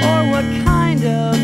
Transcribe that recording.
or what kind of